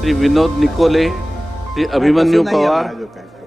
श्री विनोद निकोले श्री अभिमन्यू पवार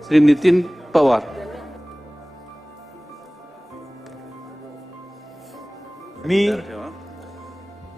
श्री नितीन पवार। मी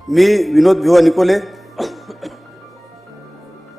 मी विनोद भिवा निकोले.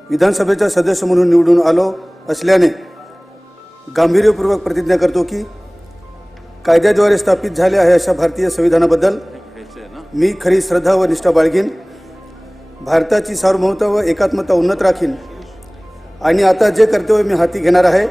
विधानसभेचा सदस्य म्हणून निवडून आलो असल्याने गांभीर्यपूर्वक प्रतिज्ञा करतो की कायद्याद्वारे स्थापित झाले आहे अशा भारतीय संविधानाबद्दल मी खरी श्रद्धा व निष्ठा बाळगीन. भारताची सार्वभौमता व एकात्मता उन्नत राखीन. आणि आता जे कर्तव्य मी हाती घेणार आहे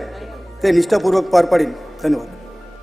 ते निष्ठापूर्वक पार पाडीन. धन्यवाद.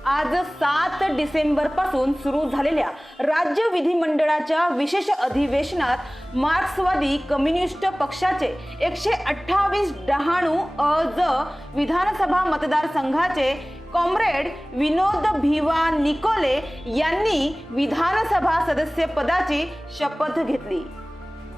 आज सात डिसेंबरपासून सुरू झालेल्या राज्य विधिमंडळाच्या विशेष अधिवेशनात मार्क्सवादी कम्युनिस्ट पक्षाचे एकशे अठ्ठावीस डहाणू अ ज विधानसभा मतदारसंघाचे कॉम्रेड विनोद भिवा निकोले यांनी विधानसभा सदस्य पदाची शपथ घेतली.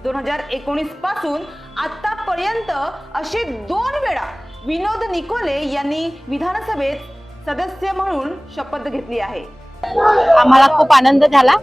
दोन हजार एकोणीसपासून आतापर्यंत असे दोन वेळा विनोद निकोले यांनी विधानसभेत सदस्य म्हणून शपथ घेतली आहे. आम्हाला खूप आनंद झाला.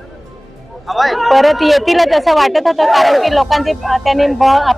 परत येतीलच असं वाटत होतं कारण की लोकांची त्यांनी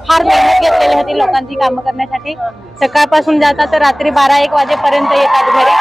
फार मेहनत घेतलेली होती लोकांची कामं करण्यासाठी. सकाळपासून जातात तर रात्री बारा एक वाजेपर्यंत येतात घरी.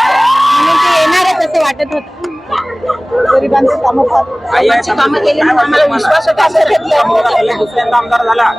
म्हणून ते येणारच असं वाटत होतं. गरिबांची कामं कामाची कामं केली म्हणून आम्हाला विश्वास होता असं घेतलं दुसऱ्यांदा आमदार झाला